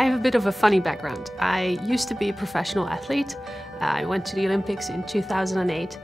I have a bit of a funny background. I used to be a professional athlete. Uh, I went to the Olympics in 2008.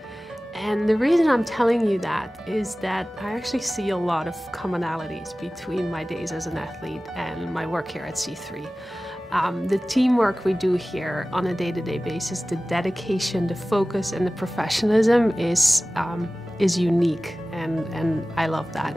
And the reason I'm telling you that is that I actually see a lot of commonalities between my days as an athlete and my work here at C3. Um, the teamwork we do here on a day-to-day -day basis, the dedication, the focus, and the professionalism is um, is unique, and and I love that.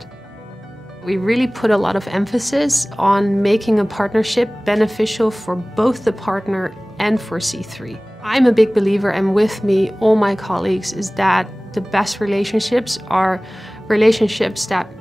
We really put a lot of emphasis on making a partnership beneficial for both the partner and for C3. I'm a big believer, and with me, all my colleagues, is that the best relationships are relationships that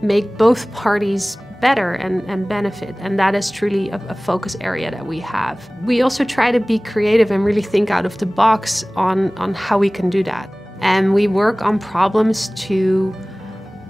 make both parties better and, and benefit. And that is truly a, a, focus area that we have. We also try to be creative and really think out of the box on, on how we can do that. And we work on problems to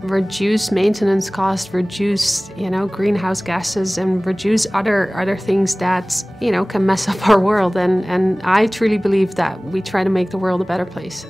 reduce maintenance costs, reduce, you know, greenhouse gases and reduce other other things that, you know, can mess up our world and and I truly believe that we try to make the world a better place.